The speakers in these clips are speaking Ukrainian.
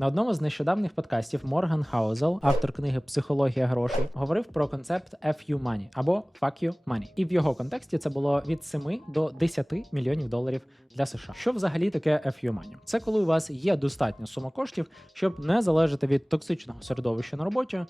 На одному з нещодавніх подкастів Морган Хаузел, автор книги Психологія грошей, говорив про концепт FU Money або Fuck You Money. І в його контексті це було від 7 до 10 мільйонів доларів для США. Що взагалі таке FU Money? Це коли у вас є достатня сума коштів, щоб не залежати від токсичного середовища на роботі,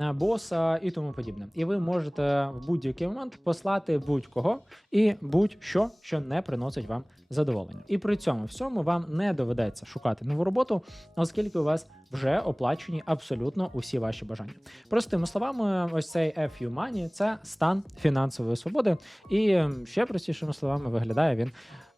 е, боса і тому подібне. І ви можете в будь-який момент послати будь-кого і будь-що, що не приносить вам задоволення. І при цьому всьому вам не доведеться шукати нову роботу, оскільки у вас вже оплачені абсолютно усі ваші бажання. Простими словами, ось цей FU Money – це стан фінансової свободи, і ем, ще простішими словами виглядає він.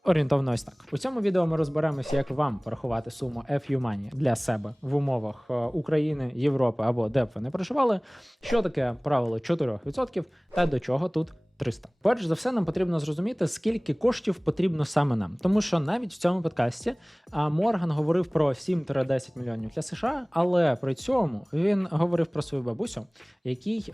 Орієнтовно ось так. У цьому відео ми розберемося, як вам порахувати суму FU Money для себе в умовах е, України, Європи або де б ви не проживали. Що таке правило 4% та до чого тут 300. Перш за все, нам потрібно зрозуміти, скільки коштів потрібно саме нам, тому що навіть в цьому подкасті Морган говорив про 7-10 мільйонів для США, але при цьому він говорив про свою бабусю, якій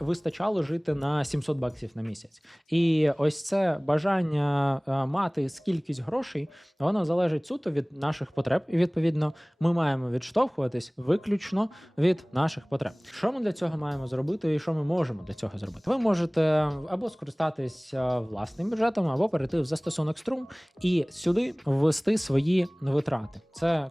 вистачало жити на 700 баксів на місяць. І ось це бажання мати скількись грошей, воно залежить суто від наших потреб, і відповідно ми маємо відштовхуватись виключно від наших потреб. Що ми для цього маємо зробити, і що ми можемо для цього зробити? Ви можете або скористатись а, власним бюджетом, або перейти в застосунок струм і сюди ввести свої витрати. Це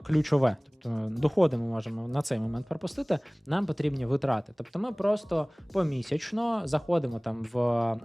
ключове. Тобто доходи ми можемо на цей момент пропустити. Нам потрібні витрати. Тобто, ми просто помісячно заходимо там в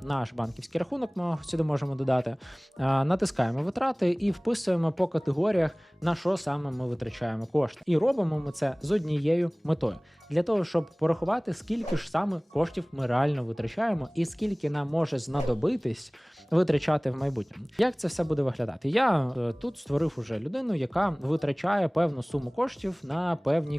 наш банківський рахунок. Ми сюди можемо додати, натискаємо витрати і вписуємо по категоріях, на що саме ми витрачаємо кошти. І робимо ми це з однією метою для того, щоб порахувати, скільки ж саме коштів ми реально витрачаємо, і скільки нам може знадобитись витрачати в майбутньому. Як це все буде виглядати? Я е, тут створив уже людину, яка витрачає певну суму коштів на певні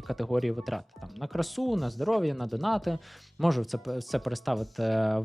категорії витрат. Там на красу, на здоров'я, на донати. Можу це це переставити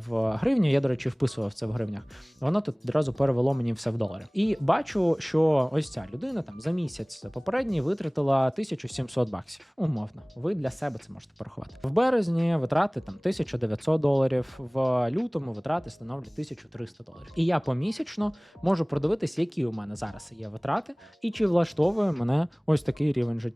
в гривню. Я, до речі, вписував це в гривнях. Воно тут одразу перевело мені все в долари. І бачу, що ось ця людина там за місяць попередній витратила 1700 баксів. Умовно, ви для себе це можете порахувати. В березні витрати там 1900 доларів, в лютому витрати становлять 1300 доларів. І я помісячно можу продивитися, які у мене зараз є витрати, і чи влаштовує мене ось такий рівень життя.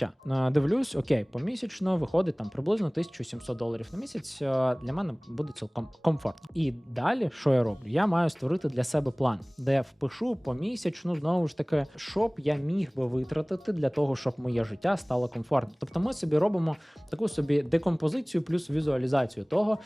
Е, Дивлюсь, окей, помісячно виходить там приблизно 1700 доларів на місяць. Для мене буде цілком комфортно. І далі, що я роблю? Я маю створити для себе план, де впишу помісячно знову ж таки, що б я міг би витратити для того, щоб моє життя стало комфортним. Тобто, ми собі робимо таку собі декомпозицію плюс візуалізацію того,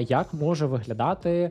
як може виглядати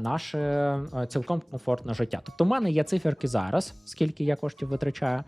наше цілком комфортне життя. Тобто, у мене є циферки зараз, скільки я коштів витрачаю.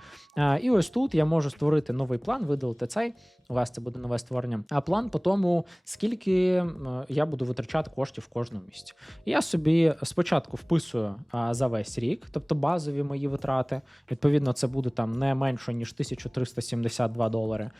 І ось тут я можу створити новий план, видалити цей. У вас це буде нове створення. А план по тому, скільки е, я буду витрачати коштів в кожному місці. Я собі спочатку вписую за весь рік, тобто базові мої витрати. Відповідно, це буде там не менше ніж 1372 долари.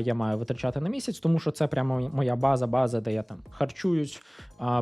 Я маю витрачати на місяць, тому що це прямо моя база, база, де я там харчуюсь,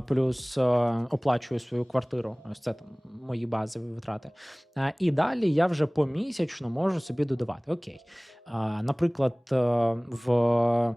плюс оплачую свою квартиру. Ось це там мої базові витрати. І далі я вже помісячно можу собі додавати. Окей. Наприклад, е, в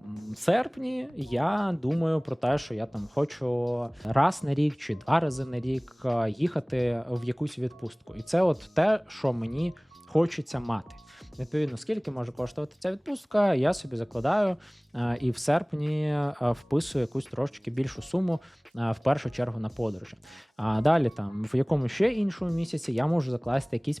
серпні я думаю про те, що я там хочу раз на рік чи два рази на рік е, їхати в якусь відпустку. І це от те, що мені хочеться мати. Відповідно, скільки може коштувати ця відпустка, я собі закладаю е, і в серпні вписую якусь трошечки більшу суму в першу чергу на подорожі. А далі там в якому ще іншому місяці я можу закласти якісь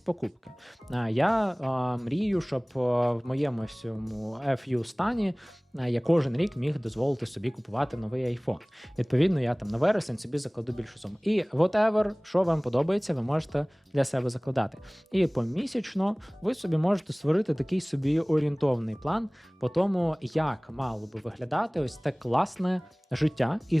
покупки. А Я е, мрію, щоб е, в моєму цьому FU стані е, я кожен рік міг дозволити собі купувати новий iPhone. Відповідно, я там на вересень собі закладу більшу суму. І whatever, що вам подобається, ви можете для себе закладати. І помісячно ви собі можете створити такий собі орієнтовний план по тому, як мало би виглядати ось те класне життя, і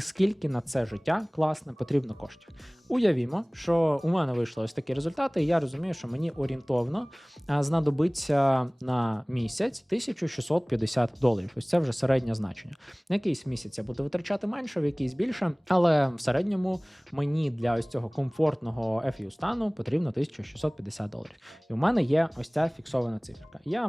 скільки на це життя класне потрібно коштів. Уявімо, що у мене вийшли ось такі результати, і я розумію, що мені орієнтовно знадобиться на місяць 1650 доларів. Ось це вже середнє значення. На якийсь місяць я буду витрачати менше, в якийсь більше, але в середньому мені для ось цього комфортного FU стану потрібно 1650 доларів. І у мене є ось ця фіксована циферка. Я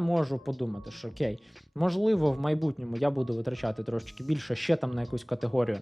можу подумати, що окей, можливо, в майбутньому я буду витрачати трошечки більше ще там на якусь категорію,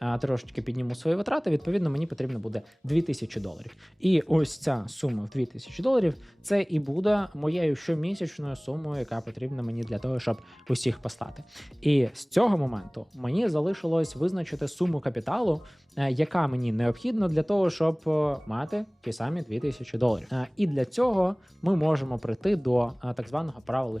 трошечки підніму свої витрати. Відповідно, мені потрібно буде 2000 доларів. І ось ця сума в 2000 доларів це і буде моєю щомісячною сумою, яка потрібна мені для того, щоб усіх послати. І з цього моменту мені залишилось визначити суму капіталу, яка мені необхідна для того, щоб е, мати ті самі 2000 доларів. Е, І для цього ми можемо прийти до е, так званого правила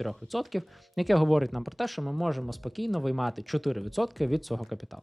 4%, яке говорить нам про те, що ми можемо спокійно виймати 4% від свого капіталу.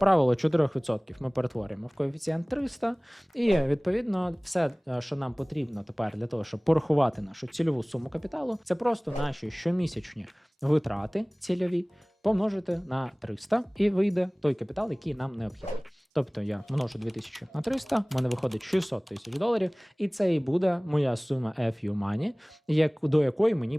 Правило 4% ми перетворюємо в коефіцієнт 300, і відповідно все, е, що нам потрібно тепер для того, щоб порахувати нашу цільову суму капіталу, це просто наші щомісячні витрати цільові помножити на 300, і вийде той капітал, який нам необхідний. Тобто я множу 2000 на 300, в мене виходить 600 тисяч доларів, і це і буде моя сума FU Money, як, до якої мені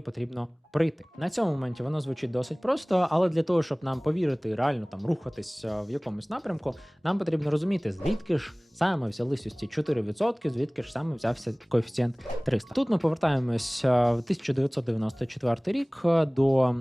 потрібно прийти. На цьому моменті воно звучить досить просто, але для того, щоб нам повірити і реально там рухатись е, в якомусь напрямку, нам потрібно розуміти, звідки ж саме взялись ось ці 4%, звідки ж саме взявся коефіцієнт 300. Тут ми повертаємось е, в 1994 рік е, до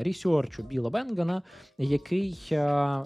ресерчу Біла Бенгана, який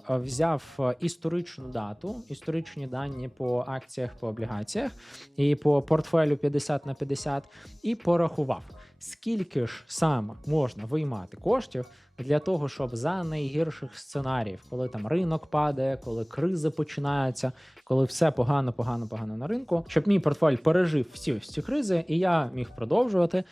взяв історичну дату, історичні дані по акціях, по облігаціях і по портфелю 50 на 50, і порахував, скільки ж саме можна виймати коштів для того, щоб за найгірших сценаріїв, коли там ринок падає, коли кризи починаються, коли все погано, погано, погано на ринку, щоб мій портфель пережив всі ці кризи, і я міг продовжувати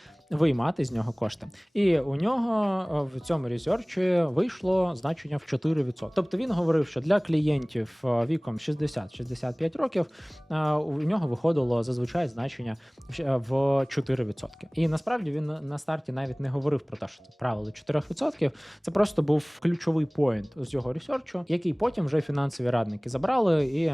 виймати з нього кошти. І у нього е, в цьому ресерчі вийшло значення в 4%. Тобто він говорив, що для клієнтів е, віком 60-65 років е, у нього виходило зазвичай значення в- е, в 4%. І насправді він на старті навіть не говорив про те, що це правило 4%. Це просто був ключовий поінт з його ресерчу, який потім вже фінансові радники забрали і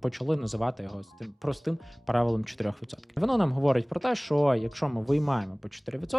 почали називати його з тим простим правилом 4%. Воно нам говорить про те, що якщо ми виймаємо по 4%,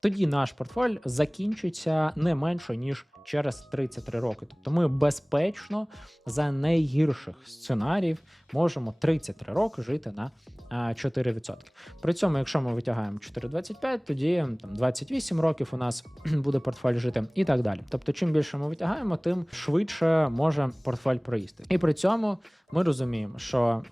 тоді наш портфель закінчиться не менше ніж через 33 роки. Тобто ми безпечно за найгірших сценаріїв можемо 33 роки жити на 4%. При цьому, якщо ми витягаємо 4,25, тоді там 28 років у нас буде портфель жити і так далі. Тобто, чим більше ми витягаємо, тим швидше може портфель проїсти. І при цьому ми розуміємо, що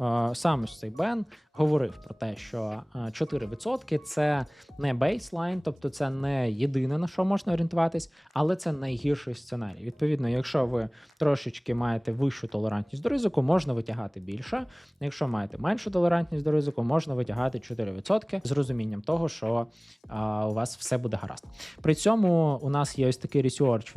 е, саме цей Бен говорив про те, що е, 4% це не бейслайн, тобто це не єдине на що можна орієнтуватись, але це найгірший сценарій. Відповідно, якщо ви трошечки маєте вищу толерантність до ризику, можна витягати більше. Якщо маєте меншу толерантність до ризику, можна витягати 4% з розумінням того, що а, у вас все буде гаразд. При цьому у нас є ось такий ресерч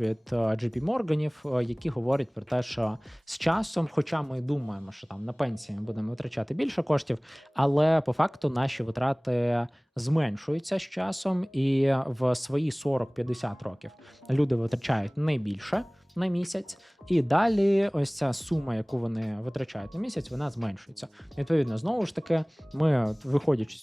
від е, JP Morgan, е, які говорять про те, що з часом, хоча ми думаємо, що там на пенсії ми будемо витрачати більше коштів, але по факту наші витрати зменшуються з часом, і в свої 40-50 років люди витрачають не більше на місяць, і далі ось ця сума, яку вони витрачають на місяць, вона зменшується. Відповідно, знову ж таки, ми, виходячи з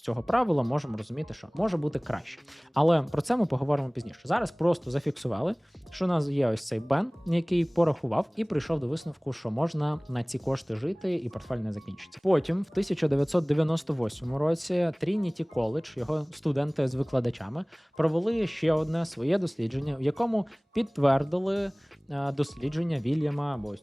цього правила, можемо розуміти, що може бути краще. Але про це ми поговоримо пізніше. Зараз просто зафіксували, що у нас є ось цей бен, який порахував і прийшов до висновку, що можна на ці кошти жити, і портфель не закінчиться. Потім, в 1998 році, Trinity College, його студенти з викладачами, провели ще одне своє дослідження, в якому підтвердили е, дослідження Вільяма або ось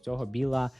цього Біла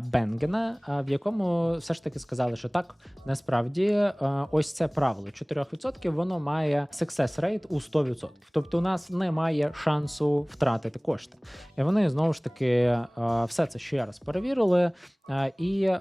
Бенгена, в якому все ж таки сказали, що так насправді е, ось це правило 4% воно має success rate у 100%. Тобто у нас немає шансу втратити кошти. І вони знову ж таки е, все це ще раз перевірили е, і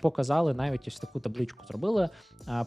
показали навіть ось таку табличку зробили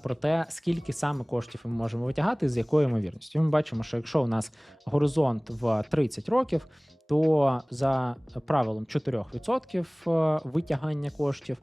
про те, скільки саме коштів ми можемо витягати, з якою ймовірністю. Ми бачимо, що якщо у нас горизонт в 30 років, то за правилом 4% е, витягання коштів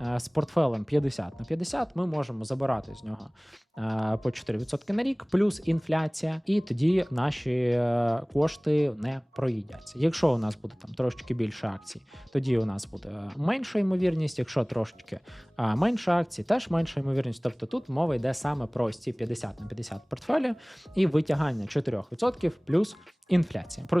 з портфелем 50 на 50 ми можемо забирати з нього е, по 4% на рік, плюс інфляція, і тоді наші е, кошти не проїдяться. Якщо у нас буде там трошечки більше акцій, тоді у нас буде менша ймовірність. Якщо трошечки е, менше акцій, теж менша ймовірність. Тобто тут мова йде саме про ці 50 на 50 портфелі і витягання 4% плюс інфляція. Про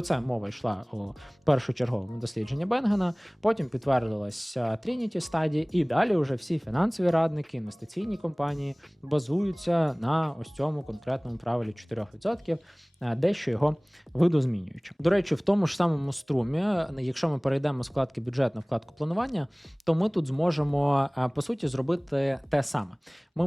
це мова йшла у першочерговому дослідженні Бенгена. Потім підтвердилась е, Trinity стадії, І далі вже всі фінансові радники, інвестиційні компанії базуються на ось цьому конкретному правилі 4%, е, дещо його видозмінюючи. До речі, в тому ж самому струмі, е, якщо ми перейдемо з вкладки бюджет на вкладку планування, то ми тут зможемо е, по суті зробити те саме. Ми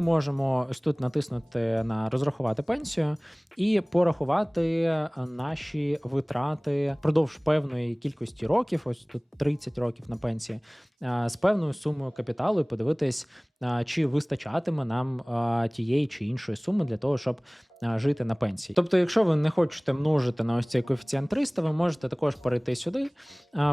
можемо ось тут натиснути на розрахувати пенсію і порахувати е, наші витрати впродовж певної кількості років. Ось тут 30 років на пенсії е, з певною сумою капіталу, і подивитись, е, чи вистачатиме нам тієї чи іншої суми для того, щоб жити на пенсії. Тобто, якщо ви не хочете множити на ось цей коефіцієнт 300, ви можете також перейти сюди, е,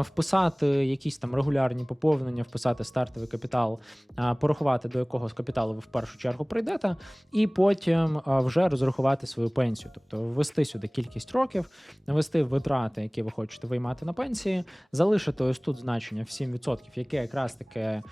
вписати якісь там регулярні поповнення, вписати стартовий капітал, е, порахувати до якого з капіталу ви в першу чергу прийдете, і потім е, вже розрахувати свою пенсію, тобто ввести сюди кількість років, ввести витрати, які ви хочете виймати на пенсії, залишити ось тут значення в 7%, яке якраз таки е,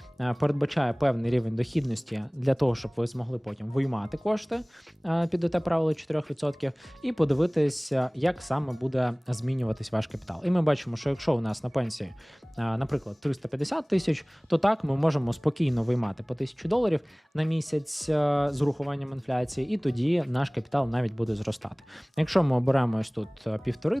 передбачає певний рівень дохідності для того, щоб ви змогли потім виймати кошти е, під те правило 4%, і подивитися, як саме буде змінюватись ваш капітал. І ми бачимо, що якщо у нас на пенсії, е, наприклад, 350 тисяч, то так ми можемо спокійно виймати по тисячі доларів на місяць е, з урахуванням інфляції, і тоді наш капітал навіть буде зростати. Якщо ми оберемо ось тут е, півтори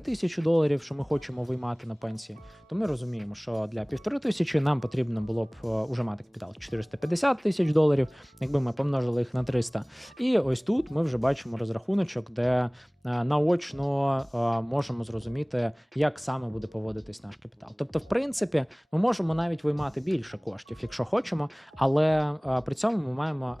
тисячі доларів, що ми хочемо виймати на пенсії, то ми розуміємо, що для півтори тисячі нам потрібно було б е, уже мати капітал 450 тисяч доларів, якби ми помножили їх на 300. І ось тут ми вже бачимо розрахуночок, де наочно е, можемо зрозуміти, як саме буде поводитись наш капітал. Тобто, в принципі, ми можемо навіть виймати більше коштів, якщо хочемо, але е, при цьому ми маємо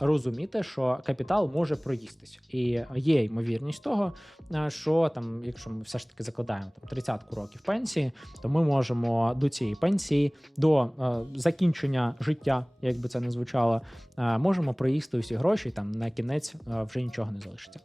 розуміти, що капітал може проїстись, і є ймовірність того, е, що там, якщо ми все ж таки закладаємо там 30 років пенсії, то ми можемо до цієї пенсії, до е, закінчення життя, як би це не звучало, е, можемо проїсти усі гроші. Там на кінець е, вже нічого не залишиться.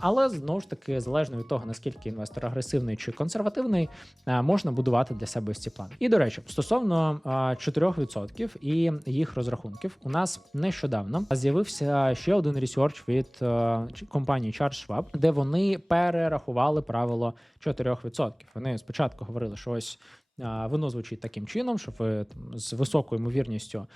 Але знову ж таки, залежно від того, наскільки інвестор агресивний чи консервативний, е, можна будувати для себе ось ці плани. І до речі, стосовно е, 4% і їх розрахунків, у нас нещодавно з'явився ще один ресерч від е, компанії Charles Schwab, де вони перерахували правило 4%. Вони спочатку говорили, що ось. Воно звучить таким чином, що ви з високою ймовірністю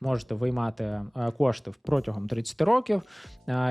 можете виймати е, кошти протягом 30 років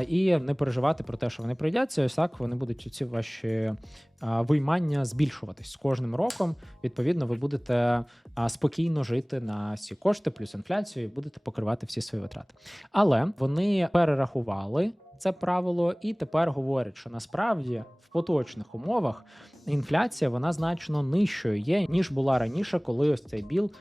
і не переживати про те, що вони прийдяться. Ось так вони будуть ці ваші виймання збільшуватись з кожним роком. Відповідно, ви будете спокійно жити на ці кошти, плюс інфляцію, і будете покривати всі свої витрати. Але вони перерахували це правило і тепер говорять, що насправді в поточних умовах інфляція вона значно нижчою є ніж була раніше, коли ось цей біл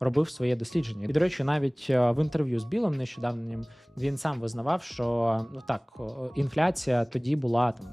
робив своє дослідження. І до речі, навіть е, в інтерв'ю з Білом нещодавнім він сам визнавав, що ну так інфляція тоді була там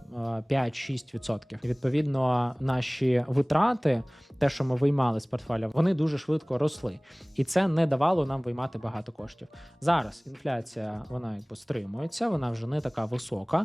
е, 5-6%. Відповідно, наші витрати, те, що ми виймали з портфеля, вони дуже швидко росли, і це не давало нам виймати багато коштів. Зараз інфляція вона якби стримується, вона вже не така висока.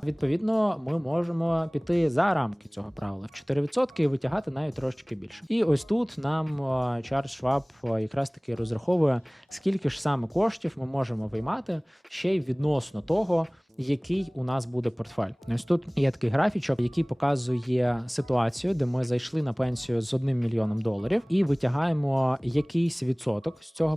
Відповідно, ми можемо піти за рамки цього правила в 4% і витягати навіть трошечки більше. І ось тут нам е, Чарльз Шваб е, якраз таки розраховує, скільки ж саме коштів ми можемо виймати ще й відносно того. Який у нас буде портфель? Ось тут є такий графічок, який показує ситуацію, де ми зайшли на пенсію з одним мільйоном доларів і витягаємо якийсь відсоток з цього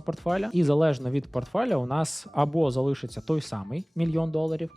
портфеля. І залежно від портфеля, у нас або залишиться той самий мільйон доларів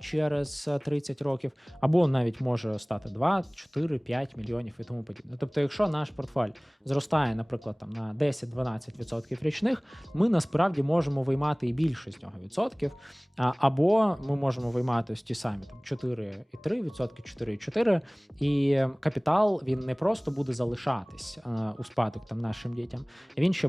через е, 30 років, або навіть може стати 2, 4, 5 мільйонів і тому подібне. Тобто, якщо наш портфель зростає, наприклад, там на 10-12% річних, ми насправді можемо виймати і більше з нього відсотків, або ми можемо виймати ось ті самі там 4,3 відсотки, 4,4, і капітал він не просто буде залишатись у спадок там нашим дітям, він ще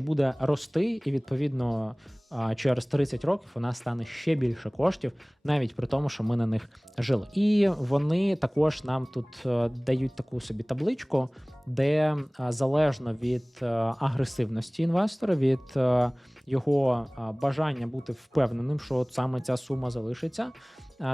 буде рости, і відповідно через 30 років у нас стане ще більше коштів, навіть при тому, що ми на них жили. І вони також нам тут е, дають таку собі табличку, де е, залежно від е, агресивності інвестора, від його бажання бути впевненим, що от саме ця сума залишиться.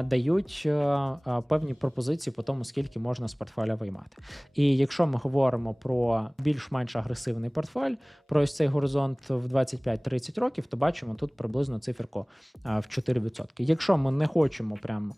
дають е, певні пропозиції по тому, скільки можна з портфеля виймати. І якщо ми говоримо про більш-менш агресивний портфель, про ось цей горизонт в 25-30 років, то бачимо тут приблизно циферку в 4%. Якщо ми не хочемо прям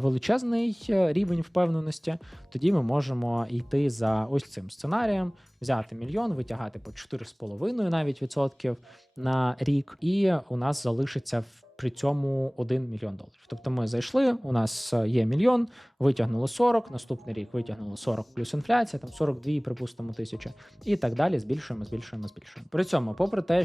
величезний е, рівень впевненості, тоді ми можемо йти за ось цим сценарієм, взяти мільйон, витягати по 4,5 навіть відсотків на рік, і у нас залишиться в. При цьому 1 мільйон доларів. Тобто ми зайшли, у нас е, є мільйон, витягнули 40, наступний рік витягнули 40 плюс інфляція, там 42, припустимо, тисячі, і так далі. Збільшуємо, збільшуємо, збільшуємо. При цьому, попри те,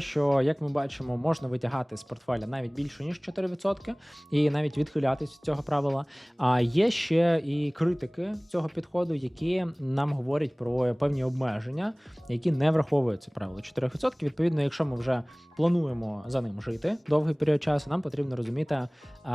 що як ми бачимо, можна витягати з портфеля навіть більше ніж 4%, і навіть відхилятись від цього правила. А є ще і критики цього підходу, які нам говорять про певні обмеження, які не враховують це правило 4%. Відповідно, якщо ми вже плануємо за ним жити довгий період часу, нам потрібно розуміти,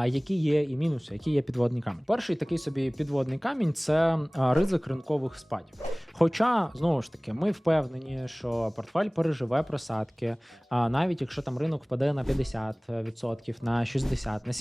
які є і мінуси, які є підводні камінь. Перший такий собі підводний камінь це ризик ринкових спадів. Хоча знову ж таки, ми впевнені, що портфель переживе просадки, а навіть якщо там ринок впаде на 50%, на 60%, на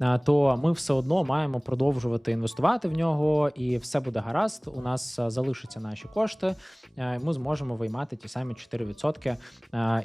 70%, то ми все одно маємо продовжувати інвестувати в нього, і все буде гаразд. У нас залишаться наші кошти. Ми зможемо виймати ті самі 4%,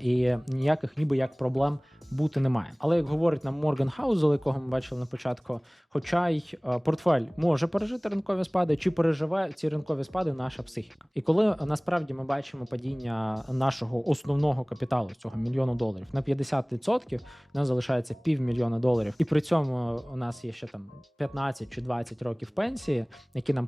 і ніяких ніби як проблем бути немає. Але як говорить нам Морган Хаузел, якого ми бачили на початку, хоча й е, портфель може пережити ринкові спади, чи переживе ці ринкові спади наша психіка. І коли е, насправді ми бачимо падіння нашого основного капіталу цього мільйону доларів на 50%, у нас залишається півмільйона доларів, і при цьому у нас є ще там 15 чи 20 років пенсії, які нам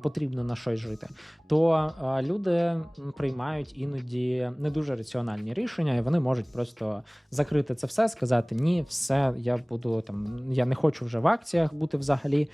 потрібно на щось жити, то е, люди приймають іноді не дуже раціональні рішення, і вони можуть просто закрити це все, сказати ні, все, я буду там, я не хочу вже в акціях бути взагалі.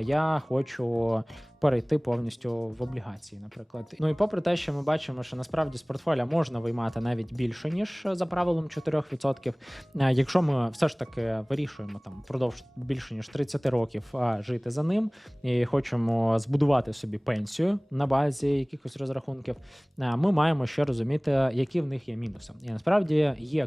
Я хочу перейти повністю в облігації, наприклад. Ну і попри те, що ми бачимо, що насправді з портфеля можна виймати навіть більше ніж за правилом 4%. Якщо ми все ж таки вирішуємо там впродовж більше ніж 30 років жити за ним і хочемо збудувати собі пенсію на базі якихось розрахунків, ми маємо ще розуміти, які в них є мінуси. І насправді є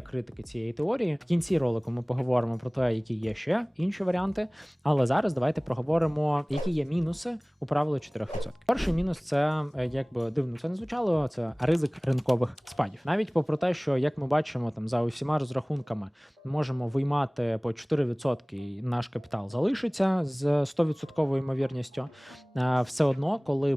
критики цієї теорії. В кінці ролику ми поговоримо про те, які є ще інші варіанти. Але зараз давайте проговоримо, які є мінуси у правилі 4%. Перший мінус це е, якби дивно це не звучало. Це ризик ринкових спадів. Навіть попри те, що як ми бачимо, там за усіма розрахунками можемо виймати по 4% і наш капітал залишиться з 100% ймовірністю. е, Все одно, коли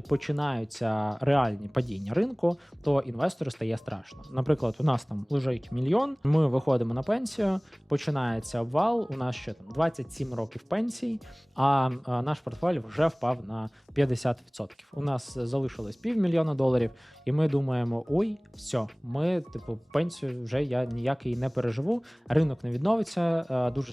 починаються реальні падіння ринку, то інвестору стає страшно. Наприклад, у нас там лежить мільйон. Ми виходимо на пенсію, починається обвал. У нас ще там 27 років пенсій, а, а наш портфель вже впав на 50%. У нас залишилось півмільйона доларів, і ми думаємо: ой, все, ми, типу, пенсію вже я ніякий не переживу. Ринок не відновиться, е, дуже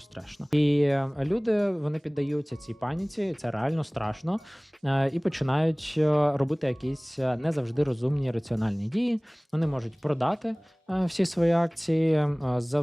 страшно. І е, люди вони піддаються цій паніці, це реально страшно, е, і починають робити якісь не завжди розумні раціональні дії. Вони можуть продати всі свої акції,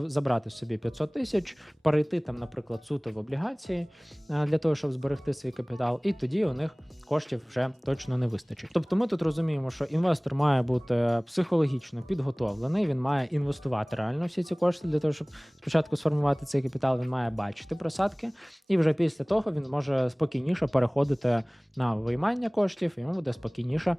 забрати собі 500 тисяч, перейти там, наприклад, суто в облігації для того, щоб зберегти свій капітал, і тоді у них коштів вже точно не вистачить. Тобто, ми тут розуміємо, що інвестор має бути психологічно підготовлений, він має інвестувати реально всі ці кошти для того, щоб спочатку сформувати цей капітал. Він має бачити просадки, і вже після того він може спокійніше переходити на виймання коштів, йому буде спокійніше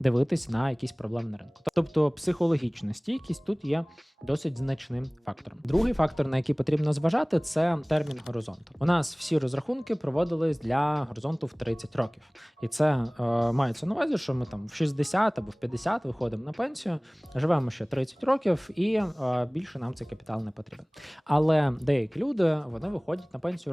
дивитись на якісь проблеми на ринку. Тобто психологічна стійкість тут є досить значним фактором. Другий фактор, на який потрібно зважати, це термін горизонту. У нас всі розрахунки проводились для горизонту в 30 років, і це е, мається на увазі, що ми там в 60 або в 50 виходимо на пенсію, живемо ще 30 років, і е, більше нам цей капітал не потрібен. Але деякі люди вони виходять на пенсію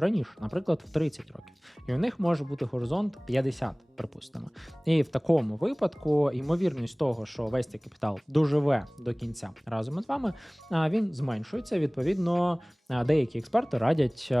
раніше, наприклад, в 30 років, і у них може бути горизонт 50, припустимо. І в такому випадку ймовірність того, що весь цей капітал доживе до кінця разом із вами, а, він зменшується. Відповідно, а, деякі експерти радять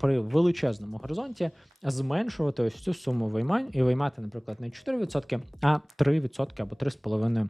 при величезному горизонті зменшувати ось цю суму виймань і виймати, наприклад, не 4%, а 3% або 3,5%.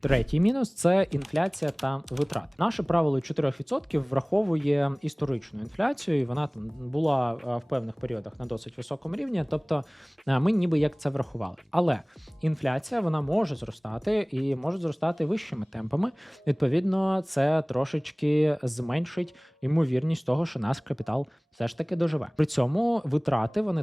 Третій мінус це інфляція та витрати. Наше правило 4% враховує історичну інфляцію, і вона там була в певних періодах на досить високому рівні. Тобто ми ніби як це врахували. Але інфляція вона може зростати і може зростати вищими темпами. Відповідно, це трошечки зменшить ймовірність того, що наш капітал все ж таки доживе. При цьому витрати вони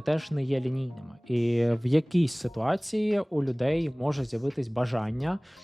теж не є лінійними, і в якійсь ситуації у людей може з'явитись бажання е,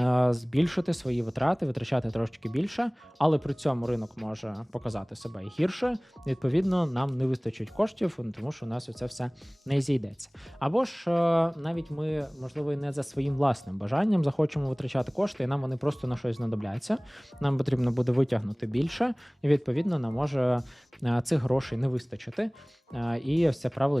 збільшити свої витрати, витрачати трошки більше, але при цьому ринок може показати себе гірше. Відповідно, нам не вистачить коштів, тому що у нас це все не зійдеться. Або ж е, навіть ми, можливо, не за своїм власним бажанням захочемо витрачати кошти, і нам вони просто на щось знадобляться. Нам потрібно буде витягнути більше, і відповідно нам може е, цих грошей не вистачити. Е, І ось це правило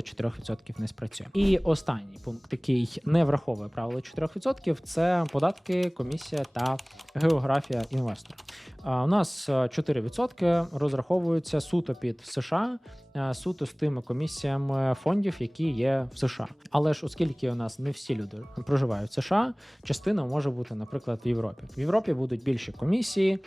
4% не спрацює. І останній пункт, який не враховує правило 4%, це податки, комісія та географія інвестора. А, У нас е, 4% розраховуються суто під США, е, суто з тими комісіями фондів, які є в США. Але ж оскільки у нас не всі люди проживають в США, частина може бути, наприклад, в Європі. В Європі будуть більші комісії,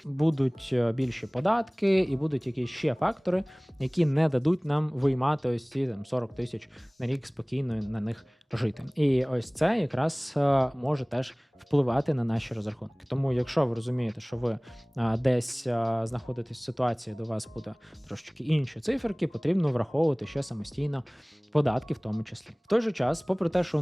будуть е, більші податки і будуть якісь ще фактори, які не дадуть нам виймати ось ці там 40 тисяч на рік спокійно на них жити. І ось це якраз е, може теж впливати на наші розрахунки. Тому, якщо ви розумієте, що ви е, десь е, знаходитесь в ситуації, до вас буде трошечки інші циферки, потрібно враховувати ще самостійно податки, в тому числі. В той же час, попри те, що у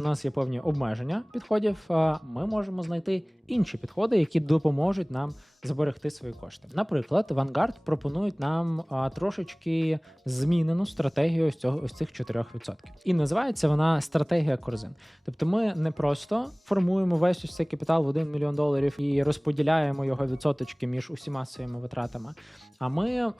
нас є певні обмеження підходів, ми можемо знайти інші підходи, які допоможуть нам зберегти свої кошти. Наприклад, Vanguard пропонують нам а, трошечки змінену стратегію ось цього ось цих 4%. І називається вона стратегія корзин. Тобто, ми не просто формуємо весь ось цей капітал в 1 мільйон доларів і розподіляємо його відсоточки між усіма своїми витратами. А ми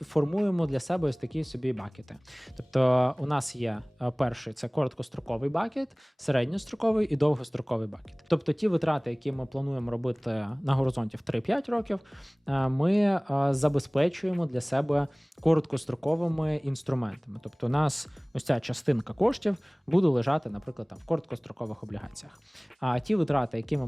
формуємо для себе ось такі собі бакети. Тобто, у нас є е, перший це короткостроковий бакет, середньостроковий і довгостроковий бакет. Тобто, ті витрати, які ми плануємо робити на горизонті в 3-5 років, ми е, забезпечуємо для себе короткостроковими інструментами. Тобто, у нас ось ця частинка коштів буде лежати, наприклад, там в короткострокових облігаціях. А ті витрати, які ми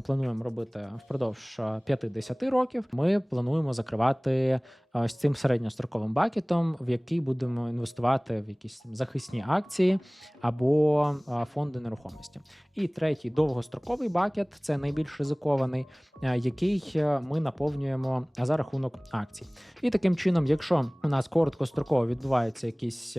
плануємо робити впродовж е, 5-10 років, ми плануємо закривати е, ось цим середньостроковим бакетом, в який будемо інвестувати в якісь там захисні акції або е, фонди нерухомості. І третій довгостроковий бакет це найбільш ризикований, е, який е, ми наповнюємо за рахунок акцій. І таким чином, якщо у нас короткостроково відбуваються якісь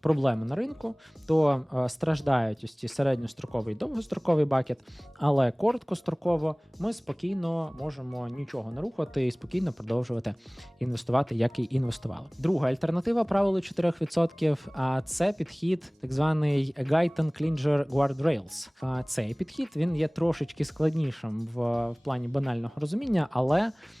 проблеми на ринку, то страждають ось ці середньостроковий і довгостроковий бакет, але короткостроково ми спокійно можемо нічого не рухати і спокійно продовжувати інвестувати, як і інвестували. Друга альтернатива правилу 4%, а це підхід, так званий Guyton Klinger Guardrails. Цей підхід він є трошечки складнішим в плані банального розуміння, але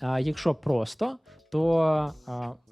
а, якщо просто, то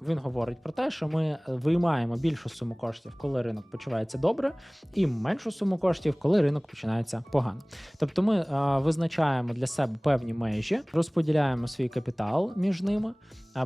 він говорить про те, що ми виймаємо більшу суму коштів, коли ринок почувається добре, і меншу суму коштів, коли ринок починається погано. Тобто ми визначаємо для себе певні межі, розподіляємо свій капітал між ними,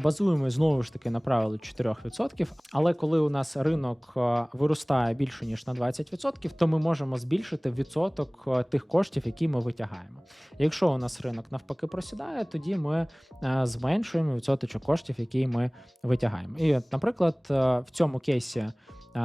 базуємо знову ж таки на правилі 4%. Але коли у нас ринок виростає більше ніж на 20%, то ми можемо збільшити відсоток тих коштів, які ми витягаємо. Якщо у нас ринок навпаки просідає, тоді ми е, зменшуємо відсоточок коштів, які ми витягаємо. І, наприклад, е, в цьому кейсі е,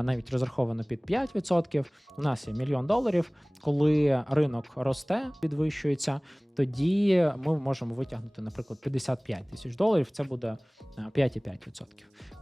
навіть розраховано під 5%. У нас є мільйон доларів. Коли ринок росте, підвищується, тоді ми можемо витягнути, наприклад, 55 тисяч доларів. Це буде е, 5,5%.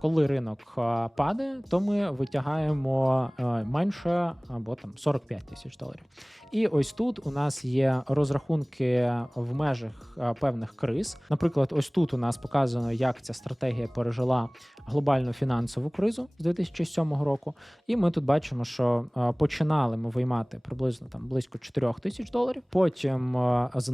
Коли ринок е, падає, то ми витягаємо е, менше або там 45 тисяч доларів. І ось тут у нас є розрахунки в межах е, певних криз. Наприклад, ось тут у нас показано, як ця стратегія пережила глобальну фінансову кризу з 2007 року. І ми тут бачимо, що е, починали ми виймати приблизно там близько 4 тисяч доларів. Потім е,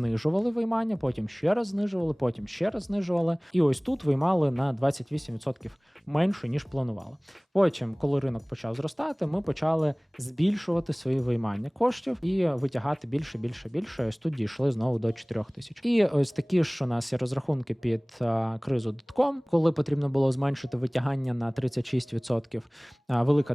знижували виймання, потім ще раз знижували, потім ще раз знижували. І ось тут виймали на 28% менше ніж планували. Потім, коли ринок почав зростати, ми почали збільшувати свої виймання коштів і витягати більше, більше, більше. Ось тут дійшли знову до 4 тисяч. І ось такі ж у нас є розрахунки під а, кризу дотком, коли потрібно було зменшити витягання на 36%. А, Велика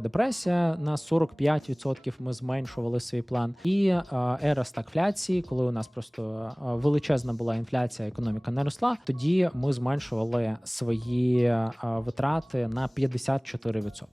депресія на 45% ми зменшували свій план. І а, ера стагфляції, коли у нас просто величезна була інфляція, економіка не росла. Тоді ми зменшували свої витрати на 54%.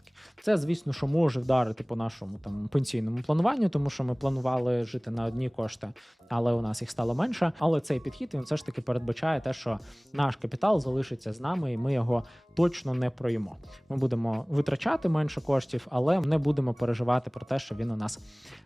Це, звісно, що може вдарити по нашому там пенсійному плануванню, тому що ми планували жити на одні кошти, але у нас їх стало менше. Але цей підхід він все ж таки передбачає те, що наш капітал залишиться з нами, і ми його точно не проїмо. Ми будемо витрачати менше коштів, але не будемо переживати про те, що він у нас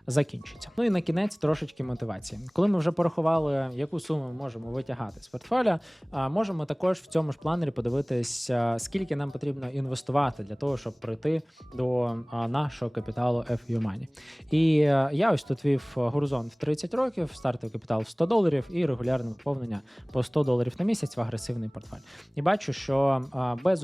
закінчиться. Ну і на кінець трошечки мотивації. Коли ми вже порахували, яку суму ми можемо витягати з портфеля, а, можемо також в цьому ж планері подивитись, а, скільки нам потрібно інвестувати для того, щоб прийти до нашого капіталу FU Money. І е, я ось тут вів горизонт в 30 років, стартовий капітал в 100 доларів і регулярне поповнення по 100 доларів на місяць в агресивний портфель. І бачу, що без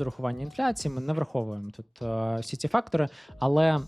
урахування інфляції ми не враховуємо тут всі ці фактори, але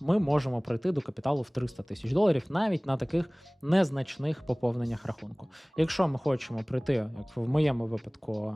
ми можемо прийти до капіталу в 300 тисяч доларів навіть на таких незначних поповненнях рахунку. Якщо ми хочемо прийти, як в моєму випадку,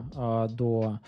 до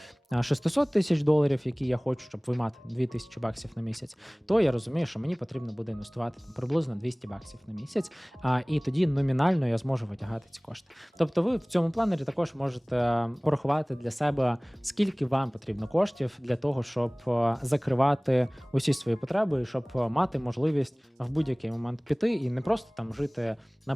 600 тисяч доларів, які я хочу, щоб виймати 2000 баксів на місяць, то я розумію, що мені потрібно буде інвестувати приблизно 200 баксів на місяць, а, і тоді номінально я зможу витягати ці кошти. Тобто, ви в цьому планері також можете порахувати для себе, скільки вам потрібно коштів для того, щоб е, закривати усі свої потреби, щоб е, мати можливість в будь-який момент піти і не просто там жити на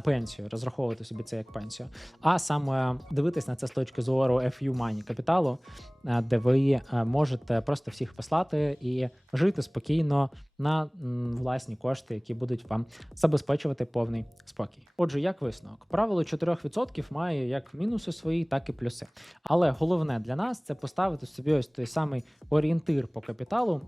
пенсію, розраховувати собі це як пенсію, а саме дивитись на це з точки зору FU Money капіталу, е, де ви е, можете просто всіх послати і жити спокійно на власні кошти, які будуть вам забезпечувати повний спокій. Отже, як висновок, правило 4% має як мінуси свої, так і плюси. Але головне для нас це поставити собі ось той самий орієнтир по капіталу,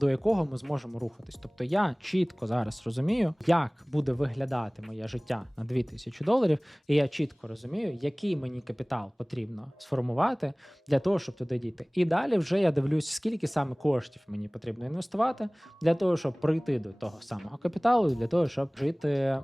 до якого ми зможемо рухатись. Тобто я чітко зараз розумію, як буде виглядати моє життя на 2000 доларів, і я чітко розумію, який мені капітал потрібно сформувати для того, щоб туди дійти. І далі вже я дивлюсь, скільки саме коштів мені потрібно інвестувати для того, щоб прийти до того самого капіталу, для того, щоб жити е,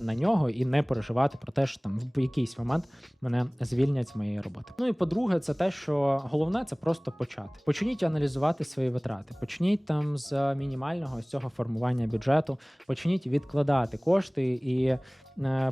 на нього і не переживати про те, що там в якийсь момент мене звільнять з моєї роботи. Ну і по-друге, це те, що головне це просто почати. Почніть аналізувати свої витрати, почніть там з мінімального з цього формування бюджету, почніть відкладати кошти і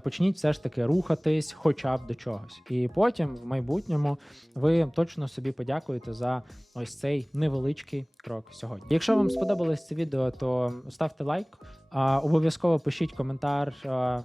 почніть все ж таки рухатись, хоча б до чогось. І потім в майбутньому ви точно собі подякуєте за ось цей невеличкий крок сьогодні. Якщо вам сподобалось це відео, то ставте лайк. А, обов'язково пишіть коментар,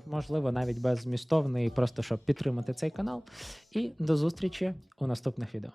можливо, навіть беззмістовний, просто щоб підтримати цей канал. І до зустрічі у наступних відео.